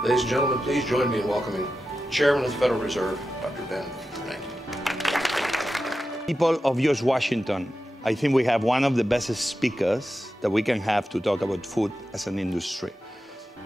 Ladies and gentlemen, please join me in welcoming Chairman of the Federal Reserve, Dr. Ben Bernanke. People of George Washington, I think we have one of the best speakers that we can have to talk about food as an industry.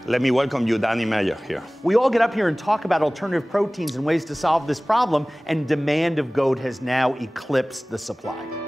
Let me welcome you, Danny Meyer, here. We all get up here and talk about alternative proteins and ways to solve this problem, and demand of goat has now eclipsed the supply.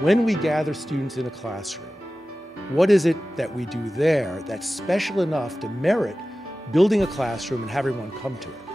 When we gather students in a classroom, what is it that we do there that's special enough to merit building a classroom and having everyone come to it?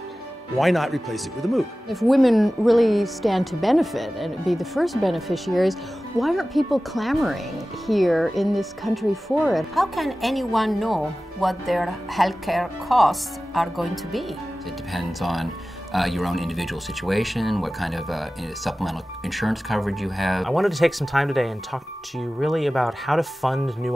Why not replace it with a MOOC? If women really stand to benefit and be the first beneficiaries, why aren't people clamoring here in this country for it? How can anyone know what their healthcare costs are going to be? It depends on uh, your own individual situation, what kind of uh, supplemental insurance coverage you have. I wanted to take some time today and talk to you really about how to fund new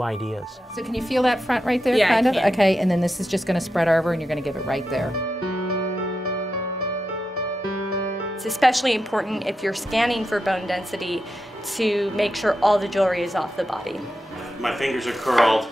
ideas. So can you feel that front right there, yeah, kind I of? Can. Okay, and then this is just going to spread over and you're going to give it right there. It's especially important if you're scanning for bone density to make sure all the jewelry is off the body. My fingers are curled,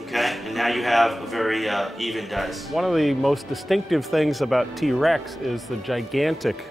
okay, and now you have a very uh, even dice. One of the most distinctive things about T-Rex is the gigantic,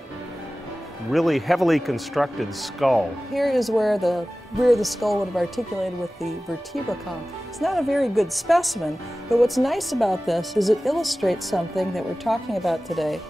really heavily constructed skull. Here is where the rear of the skull would have articulated with the vertebra column. It's not a very good specimen, but what's nice about this is it illustrates something that we're talking about today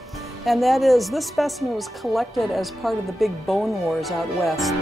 and that is this specimen was collected as part of the big bone wars out west.